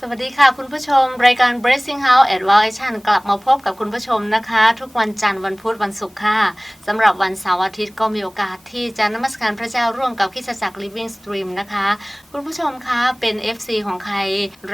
สวัสดีค่ะคุณผู้ชม รายการ Blessing House Advaluation กลับมาพบกับคุณผู้ชมนะคะ ทุกวันจันทร์วันพุธวันศุกร์ค่ะสำหรับวันเสาร์อาทิตย์ก็มีโอกาสที่จะนมัสการพระเจ้าร่วมกับคิดจักร Living Stream นะคะ คุณผู้ชมคะเป็น FC ของใคร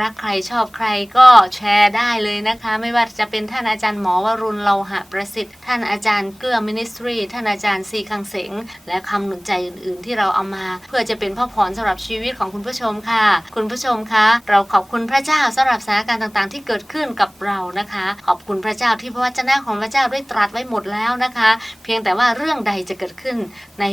รักใครชอบใครก็แชร์ได้เลยนะคะ ไม่ว่าจะเป็นท่านอาจารย์หมอวรุณเลาหะประสิทธิ์ท่านอาจารย์เกื้อมินิสทรีท่านอาจารย์ซีคังเสงและคำหนุนใจอื่น ๆ ที่เราเอามา เพื่อจะเป็นพ่อพรสำหรับชีวิตของคุณผู้ชมค่ะ คุณผู้ชมคะ เราขอบคุณพระเจ้าสำหรับสถานการณ์ต่างๆ ที่เกิดขึ้นกับเรานะคะ ขอบคุณพระเจ้าที่พระวจนะของพระเจ้าได้ตรัสไว้หมดแล้วนะคะ เพียงแต่ว่าเรื่องใดจะเกิดขึ้นใน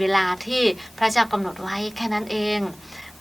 เวลาที่พระเจ้ากำหนดไว้แค่นั้นเอง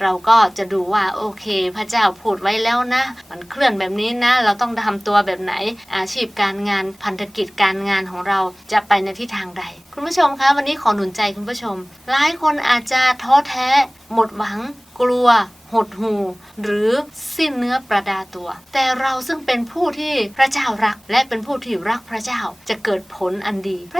เราก็จะดูว่าโอเค พระเจ้าพูดไว้แล้วนะ มันเคลื่อนแบบนี้นะ เราต้องทำตัวแบบไหน อาชีพการงานพันธกิจการงานของเราจะไปในทิศทางใด คุณผู้ชมคะวันนี้ขอหนุนใจคุณผู้ชม หลายคนอาจจะท้อแท้ หมดหวัง กลัว หดหูหรือสิ้นเนื้อประดาตัว แต่เราซึ่งเป็นผู้ที่พระเจ้ารักและเป็นผู้ที่รักพระเจ้าจะเกิดผลอันดี พร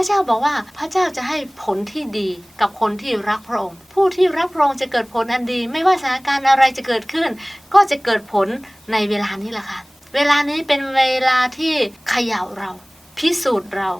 ะเจ้าบอกว่าพระเจ้าจะให้ผลที่ดีกับคนที่รักพระองค์ ผู้ที่รักพระองค์จะเกิดผลอันดี ไม่ว่าสถานการณ์อะไรจะเกิดขึ้น ก็จะเกิดผลในเวลานี้แหละค่ะเวลานี้เป็นเวลาที่เขย่าเรา พิสูจน์เรา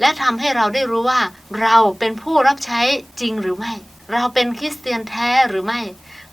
และทำให้เราได้รู้ว่า เราเป็นผู้รับใช้จริงหรือไม่ เราเป็นคริสเตียนแท้หรือไม่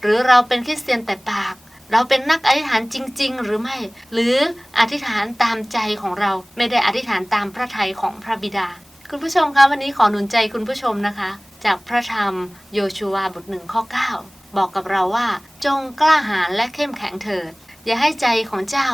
หรือเราเป็นคริสเตียนแต่ปาก เราเป็นนักอธิษฐานจริง ๆ หรือไม่ หรืออธิษฐานตามใจของเราไม่ได้อธิษฐานตามพระทัยของพระบิดา คุณผู้ชมคะวันนี้ขอหนุนใจคุณผู้ชมนะคะ จากพระธรรมโยชูวาบทหนึ่งข้อ 9 บอกกับเราว่า จงกล้าหาญและเข้มแข็งเถิดอย่าให้ใจของเจ้า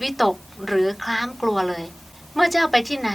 วิตกหรือคล้ามกลัวเลย เมื่อเจ้าไปที่ไหน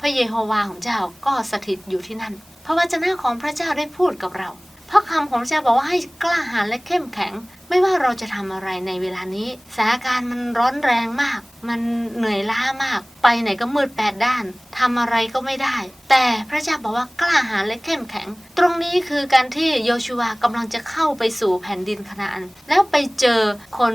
พระเยโฮวาของเจ้าก็สถิตอยู่ที่นั่น พระวจนะของพระเจ้าได้พูดกับเรา พระคำของพระเจ้าบอกว่าให้กล้าหาญและเข้มแข็ง ไม่ว่าเราจะทำอะไรในเวลานี้สถานการณ์มันร้อนแรงมาก มันเหนื่อยล้ามาก ไปไหนก็มืดแปดด้านทำอะไรก็ไม่ได้ แต่พระเจ้าบอกว่ากล้าหาญและเข้มแข็ง ตรงนี้คือการที่โยชูวากำลังจะเข้าไปสู่แผ่นดินคณาอัน แล้วไปเจอคน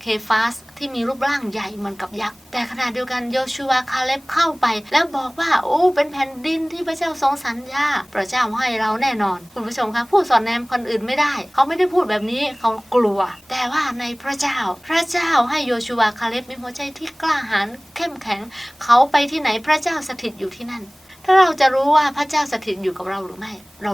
เคฟาสที่มีรูปร่างใหญ่เหมือนกับยักษ์ แต่ขณะเดียวกันโยชูวาคาเล็บเข้าไป แล้วบอกว่าโอ้เป็นแผ่นดินที่พระเจ้าทรงสัญญาพระเจ้าให้เราแน่นอน คุณผู้ชมคะพูดสอนแนมคนอื่นไม่ได้ เขาไม่ได้พูดแบบนี้เขากลัว แต่ว่าในพระเจ้า พระเจ้าให้โยชูวาคาเล็บมีหัวใจที่กล้าหาญเข้มแข็ง เขาไปที่ไหนพระเจ้าสถิตอยู่ที่นั่น ถ้าเราจะรู้ว่าพระเจ้าสถิตอยู่กับเราหรือไม่ เรา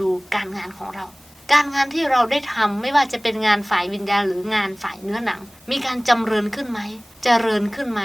ดูการงานของเรา การงานที่เราได้ทำไม่ว่าจะเป็นงานฝ่ายวิญญาณหรืองานฝ่ายเนื้อหนัง มีการจำเริญขึ้นไหมเจริญขึ้นไหม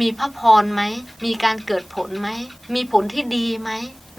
มีพระพรไหม มีการเกิดผลไหม มีผลที่ดีไหม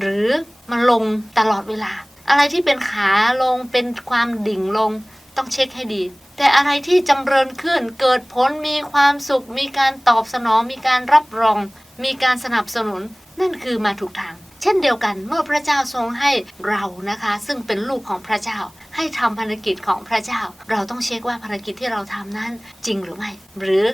หรือมันลงตลอดเวลา อะไรที่เป็นขาลงเป็นความดิ่งลง ต้องเช็คให้ดี แต่อะไรที่จำเริญขึ้นเกิดผลมีความสุข มีการตอบสนอง มีการรับรอง มีการสนับสนุน นั่นคือมาถูกทาง เช่นเดียวกันเมื่อพระเจ้าทรงให้เรานะคะ ซึ่งเป็นลูกของพระเจ้า ให้ทำภารกิจของพระเจ้า เราต้องเช็คว่าภารกิจที่เราทำนั้นจริงหรือไม่ หรือ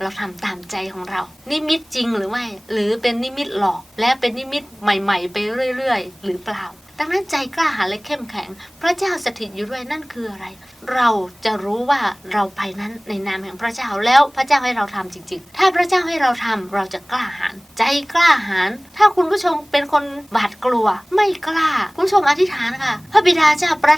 เราทำตามใจของเรา นิมิตจริงหรือไม่ หรือเป็นนิมิตหลอก และเป็นนิมิตใหม่ ๆ ไปเรื่อย ๆ หรือเปล่า ดังนั้นใจกล้าหาญและเข้มแข็ง พระเจ้าสถิตอยู่ด้วยนั่นคืออะไร เราจะรู้ว่าเราไปนั้นในนามแห่งพระเจ้าแล้วพระเจ้าให้เราทำจริง ๆ ถ้าพระเจ้าให้เราทำเราจะกล้าหาญใจกล้าหาญถ้าคุณผู้ชมเป็นคนบาดกลัว ไม่กล้า คุณผู้ชมอธิษฐานค่ะ พระบิดาเจ้าประ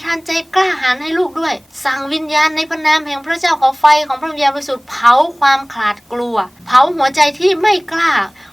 ทานใจกล้าหาญให้ลูกด้วย สั่งวิญญาณในพระนามแห่งพระเจ้าของไฟของพระวิญญาณบริสุทธิ์เผาความขลาดกลัว เผาหัวใจที่ไม่กล้า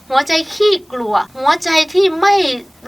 หัวใจขี้กลัว หัวใจที่ไม่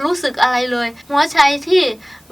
รู้สึกอะไรเลย หัวใจที่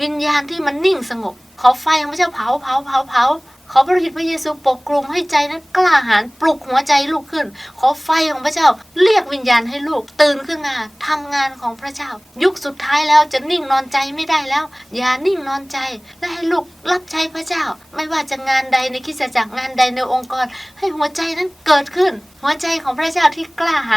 วิญญาณที่มันนิ่งสงบ ขอไฟของพระเจ้าเผาเผาเผาเผาขอพระฤทธิ์พระเยซูปกคลุมให้ใจนั้นกล้าหาญปลุกหัวใจลูกขึ้น ขอไฟของพระเจ้า เรียกวิญญาณให้ลูกตื่นขึ้นมาทำงานของพระเจ้า ยุคสุดท้ายแล้วจะนิ่งนอนใจไม่ได้แล้ว อย่านิ่งนอนใจ และให้ลูกรับใช้พระเจ้า ไม่ว่าจะงานใดในคริสตจักรงานใดในองค์กร ให้หัวใจนั้นเกิดขึ้น หัวใจของพระเจ้าที่กล้าหา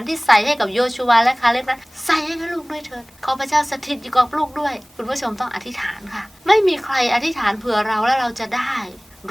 ญที่ใส่ให้กับโยชูวาและคาเล็บนั้นใส่ให้กับลูกด้วยเถิดขอพระเจ้าสถิตอยู่กับลูกด้วย คุณผู้ชมต้องอธิษฐานค่ะ ไม่มีใครอธิษฐานเผื่อเราแล้วเราจะได้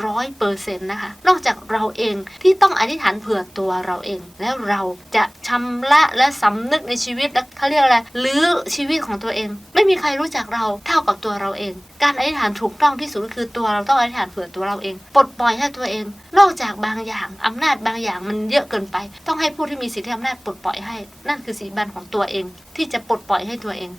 ร้อยเปอร์เซ็นต์นะคะ นอกจากเราเองที่ต้องอธิษฐานเผื่อตัวเราเอง แล้วเราจะชำระและสำนึกในชีวิตและเขาเรียกอะไรหรือชีวิตของตัวเอง ไม่มีใครรู้จักเราเท่ากับตัวเราเอง การอธิษฐานถูกต้องที่สุดก็คือตัวเราต้องอธิษฐานเผื่อตัวเราเอง ปลดปล่อยให้ตัวเอง นอกจากบางอย่างอำนาจบางอย่างมันเยอะเกินไป ต้องให้ผู้ที่มีสิทธิอำนาจปลดปล่อยให้ นั่นคือสีบันของตัวเอง ที่จะปลดปล่อยให้ตัวเอง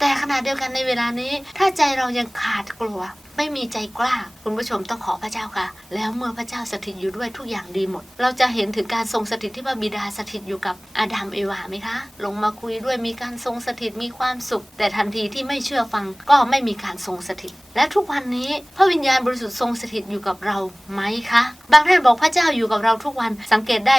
แต่ขณะเดียวกันในเวลานี้ ถ้าใจเรายังขาดกลัว ไม่มีใจกล้า คุณผู้ชมต้องขอพระเจ้าค่ะ แล้วเมื่อพระเจ้าสถิตอยู่ด้วยทุกอย่างดีหมด เราจะเห็นถึงการทรงสถิตที่พระบิดาสถิตอยู่กับอาดัมเอวาไหมคะ ลงมาคุยด้วยมีการทรงสถิตมีความสุข แต่ทันทีที่ไม่เชื่อฟังก็ไม่มีการทรงสถิต และทุกวันนี้พระวิญญาณบริสุทธิ์ทรงสถิตอยู่กับเราไหมคะ บางท่านบอกพระเจ้าอยู่กับเราทุกวันสังเกตได้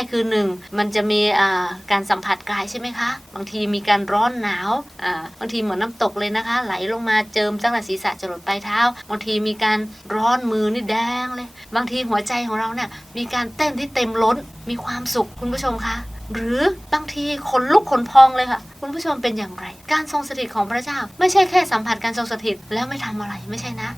คือหนึ่งมันจะมีอ่าการสัมผัสกายใช่ไหมคะ บางทีมีการร้อนหนาวอ่าบางทีเหมือนน้ำตกเลยนะคะ ไหลลงมาเจิมตั้งแต่ศีรษะจรดปลายเท้า บางทีมีการร้อนมือนี่แดงเลย บางทีหัวใจของเราเนี่ยมีการเต้นที่เต็มล้นมีความสุขคุณผู้ชมคะ หรือบางทีขนลุกขนพองเลยค่ะ คุณผู้ชมเป็นอย่างไร การทรงสถิตของพระเจ้า ไม่ใช่แค่สัมผัสการทรงสถิตแล้วไม่ทำอะไรไม่ใช่นะ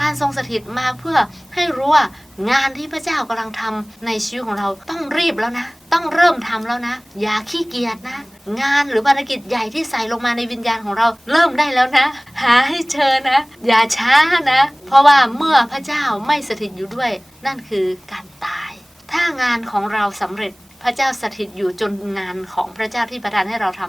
การทรงสถิตมาเพื่อให้รู้ว่างานที่พระเจ้ากำลังทำในชีวิตของเราต้องรีบแล้วนะ ต้องเริ่มทำแล้วนะ อย่าขี้เกียจนะ งานหรือภารกิจใหญ่ที่ใส่ลงมาในวิญญาณของเราเริ่มได้แล้วนะ หาให้เจอนะ อย่าช้านะ เพราะว่าเมื่อพระเจ้าไม่สถิตอยู่ด้วย นั่นคือการตาย ถ้างานของเราสำเร็จ พระเจ้าสถิตอยู่จนงานของพระเจ้าที่ประทานให้เราท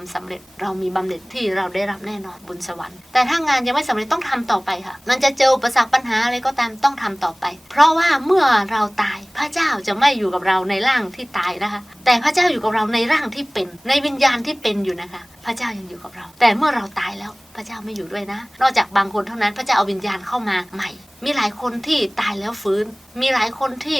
ำสำเร็จ เรามีบำเหน็จที่เราได้รับแน่นอนบนสวรรค์ แต่ถ้างานยังไม่สำเร็จต้องทำต่อไปค่ะ มันจะเจออุปสรรคปัญหาอะไรก็ตามต้องทำต่อไป เพราะว่าเมื่อเราตายพระเจ้าจะไม่อยู่กับเราในร่างที่ตายนะคะ แต่พระเจ้าอยู่กับเราในร่างที่เป็นในวิญญาณที่เป็นอยู่นะคะพระเจ้ายังอยู่กับเรา แต่เมื่อเราตายแล้วพระเจ้าไม่อยู่ด้วยนะ นอกจากบางคนเท่านั้นพระเจ้าเอาวิญญาณเข้ามาใหม่ มีหลายคนที่ตายแล้วฟื้น มีหลายคนที่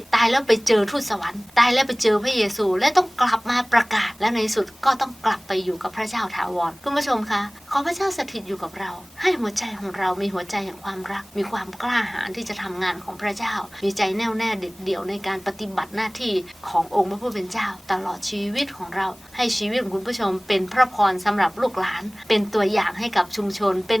ตายแล้วไปเจอทูตสวรรค์ ตายแล้วไปเจอพระเยซู และต้องกลับมาประกาศ และในสุดก็ต้องกลับไปอยู่กับพระเจ้าถาวรคุณผู้ชมคะ ขอพระเจ้าสถิตอยู่กับเรา ให้หัวใจของเรามีหัวใจแห่งความรัก มีความกล้าหาญที่จะทำงานของพระเจ้า มีใจแน่วแน่เด็ดเดี่ยวในการปฏิบัติหน้าที่ขององค์พระผู้เป็นเจ้า ตลอดชีวิตของเรา ให้ชีวิตของคุณผู้ชมเป็นพระพรสำหรับลูกหลาน เป็นตัวอย่างให้กับชุมชน เป็น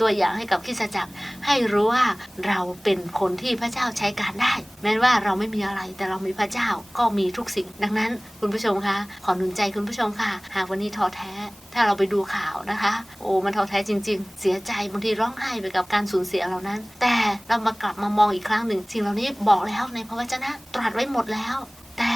ตัวอย่างให้กับคริสตจักร ให้รู้ว่าเราเป็นคนที่พระเจ้าใช้การได้ แม้ว่าเราไม่มีอะไรแต่เรามีพระเจ้าก็มีทุกสิ่ง ดังนั้น คุณผู้ชมคะขอหนุนใจคุณผู้ชมค่ะ หากวันนี้ท้อแท้ ถ้าเราไปดูข่าวนะคะ โอ้มันท้อแท้จริง ๆ เสียใจบางทีร้องไห้ไปกับการสูญเสียเหล่านั้น แต่เรามากลับมามองอีกครั้งหนึ่งสิ่งเหล่านี้บอกแล้วในพระวจนะตรัสไว้หมดแล้ว แต่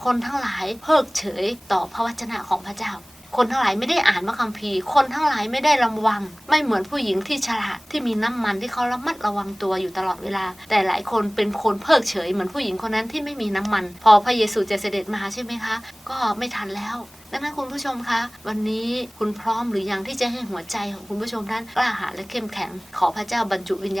คนทั้งหลายเพิกเฉยต่อพระวจนะของพระเจ้า คนทั้งหลายไม่ได้อ่านพระคัมภีร์ คนทั้งหลายไม่ได้ระวัง ไม่เหมือนผู้หญิงที่ฉลาดที่มีน้ำมันที่เขาระมัดระวังตัวอยู่ตลอดเวลา แต่หลายคนเป็นคนเพิกเฉยเหมือนผู้หญิงคนนั้นที่ไม่มีน้ำมัน พอพระเยซูจะเสด็จมาใช่ไหมคะ ก็ไม่ทันแล้ว ดังนั้นคุณผู้ชมคะ วันนี้คุณพร้อมหรือยังที่จะให้หัวใจของคุณผู้ชมนั้นกล้าหาญและเข้มแข็ง ขอพระเจ้าบรรจุวิญญ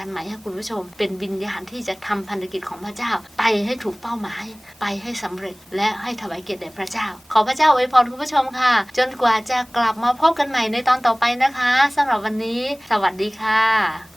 าณใหม่ให้คุณผู้ชม เป็นวิญญาณที่จะทำพันธกิจของพระเจ้า ไปให้ถูกเป้าหมาย ไปให้สำเร็จและให้ถวายเกียรติแด่พระเจ้า ขอพระเจ้าอวยพรคุณผู้ชมค่ะ จนกว่าจะกลับมาพบกันใหม่ในตอนต่อไปนะคะสำหรับวันนี้ สวัสดีค่ะ